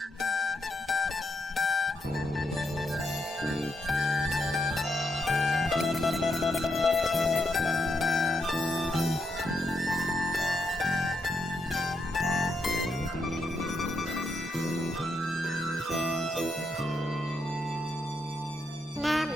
น้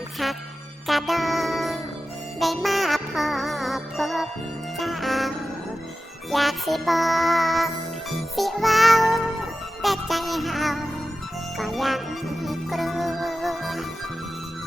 ำคักกระดองได้มาพอพบเจ้า อยากสิบอก สิเว้า แต่ใจเฮาก็ยังกลัว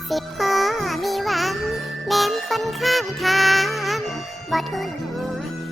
สิพ่อมีหวังแนมคนข้างทางบ่ทุนหัว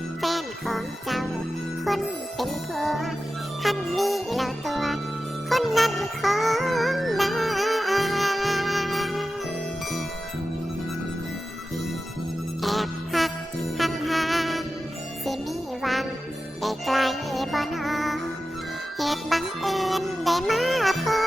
เอิญได้มาพอ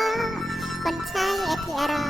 คนใช้ที่รอ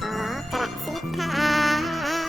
ขอกระซิบถา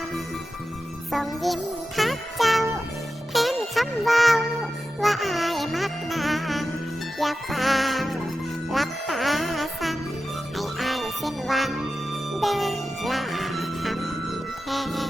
มส่งยิ้มทักเจ้าแทนคำเว้าว่าอายมักนางอย่าฝ่าวรับตาสั่งให้อายสิ้นหวังเดินลาคำแพง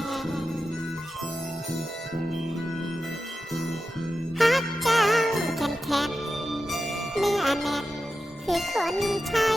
คือคนใช่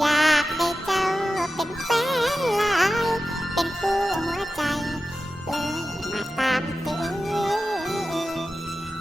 อยากให้เจ้าเป็นแฟนลาย เป็นคู่หัวใจเลยมาตามตื้อ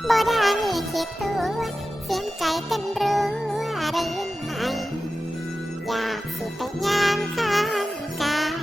บ่ได้คิดตัว เสียงใจเต้นรัวรื่นใหม่อยากสิไปย่างข้างกาย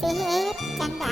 สิเฮ็ดจังได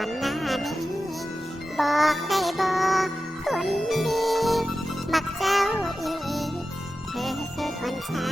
อนหน้านี้ บอกได้บอกคนดี มักเจ้าอีเธอคือคนใช้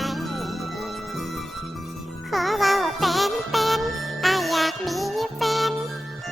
ขอเว้าเป็นเป็นอายอยากมีแฟน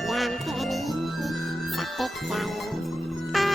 อย่างเธอนี้สักเป็กใจอา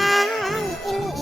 ยอี